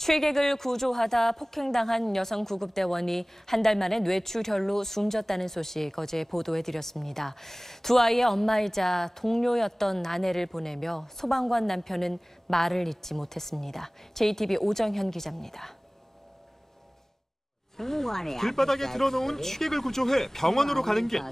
취객을 구조하다 폭행당한 여성 구급대원이 한 달 만에 뇌출혈로 숨졌다는 소식 어제 보도해드렸습니다. 두 아이의 엄마이자 동료였던 아내를 보내며 소방관 남편은 말을 잇지 못했습니다. JTB 오정현 기자입니다. 길바닥에 드러놓은 취객을 구조해 병원으로 가는 길.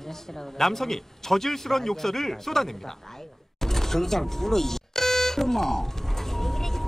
남성이 저질스런 욕설을 쏟아냅니다. 경찰 불러 이 뭐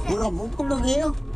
내가 못 부르게요?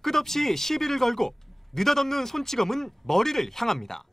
끝없이 시비를 걸고 느닷없는 손찌검은 머리를 향합니다.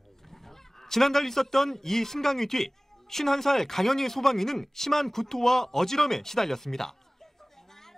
지난달 있었던 이 승강위 뒤 51살 강현희 소방위는 심한 구토와 어지럼에 시달렸습니다.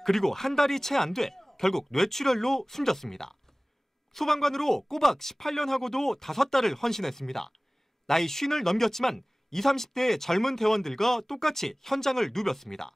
그리고 한 달이 채 안 돼 결국 뇌출혈로 숨졌습니다. 소방관으로 꼬박 18년 하고도 다섯 달을 헌신했습니다. 나이 쉰을 넘겼지만 20, 30대의 젊은 대원들과 똑같이 현장을 누볐습니다.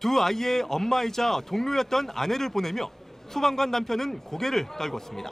두 아이의 엄마이자 동료였던 아내를 보내며 소방관 남편은 고개를 떨궜습니다.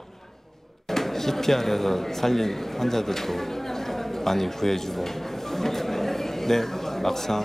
CPR에서 살린 환자들도 많이 구해주고 네 막상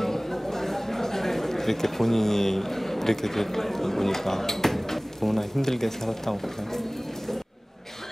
이렇게 본인이 이렇게 되다 보니까 너무나 힘들게 살았다고 봐요.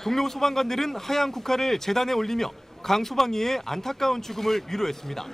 동료 소방관들은 하얀 국화를 재단에 올리며 강 소방이의 안타까운 죽음을 위로했습니다.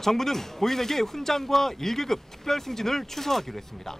정부는 고인에게 훈장과 1계급 특별 승진을 취소하기로 했습니다.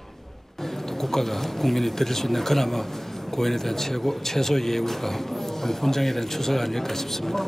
또 국가가 국민이 드릴 수 있는 그나마 고인에 대한 최고 최소 예우가 훈장에 대한 추서가 아닐까 싶습니다.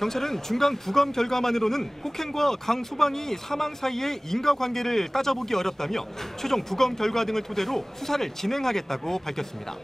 경찰은 중간 부검 결과만으로는 폭행과 강 소방이 사망 사이의 인과관계를 따져보기 어렵다며 최종 부검 결과 등을 토대로 수사를 진행하겠다고 밝혔습니다.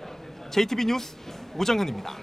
JTB 뉴스 오정현입니다.